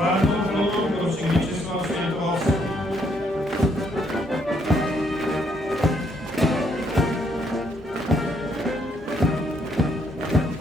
Bartów Królów, rocznik Mieczysław Świętowski.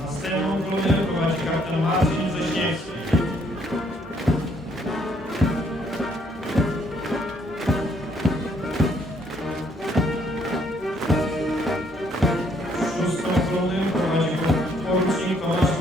Następną kolumnę prowadzi kapitan Marcin Wrześniewski. Szóstą kolumnę prowadzi porucznik Tomasz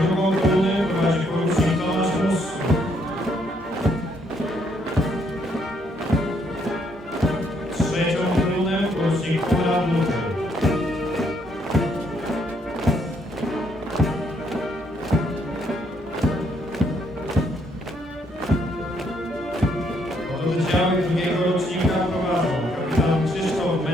Thank you.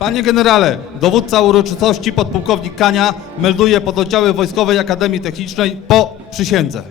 Panie generale, dowódca uroczystości podpułkownik Kania melduje pododdziały Wojskowej Akademii Technicznej po przysiędze.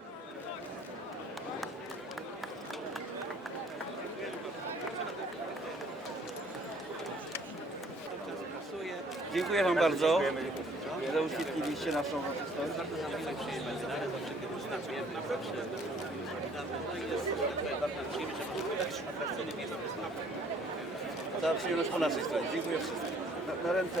Cała przyjemność po naszej stronie. Dziękuję wszystkim. Na, na ręce.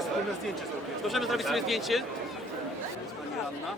Wspólne zdjęcie zrobię. Możemy zrobić sobie zdjęcie? Jest Pani Anna.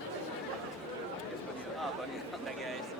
Jest Pani A, Pani Anna. Tak, ja jestem.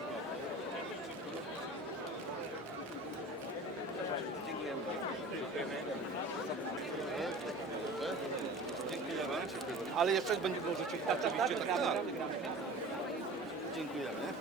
Dziękujemy bardzo. Ale jeszcze będzie możecie oczywiście tak, tak. Dziękujemy.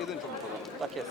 Pojedynczą podam. Tak jest.